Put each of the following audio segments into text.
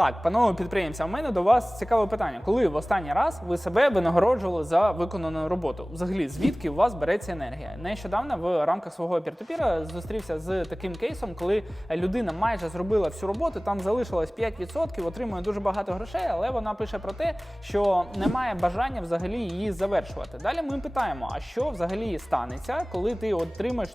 Так, панове підприємці, у мене до вас цікаве питання. Коли в останній раз ви себе винагороджували за виконану роботу? Взагалі, звідки у вас береться енергія? Нещодавно в рамках свого піртупіра зустрівся з таким кейсом, коли людина майже зробила всю роботу, там залишилось 5%, отримує дуже багато грошей, але вона пише про те, що немає бажання взагалі її завершувати. Далі ми питаємо: а що взагалі станеться, коли ти отримаєш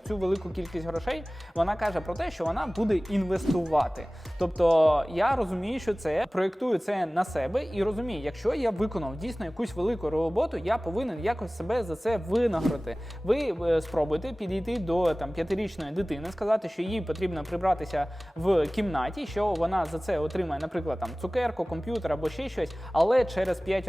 цю велику кількість грошей? Вона каже про те, що вона буде інвестувати. Тобто я розумію, що це проєктую це на себе і розумію, якщо я виконав дійсно якусь велику роботу, я повинен якось себе за це винагородити. Ви е, спробуйте підійти до там п'ятирічної дитини, сказати, що їй потрібно прибратися в кімнаті, що вона за це отримає, наприклад, там цукерку, комп'ютер або ще щось, але через 5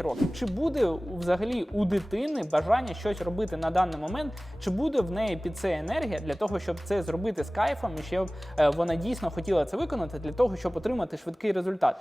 років. Чи буде взагалі у дитини бажання щось робити на даний момент? Чи буде в неї під це енергія для того, щоб це зробити з кайфом, і щоб е, вона дійсно хотіла це виконати для того, щоб отримати швидкий результат?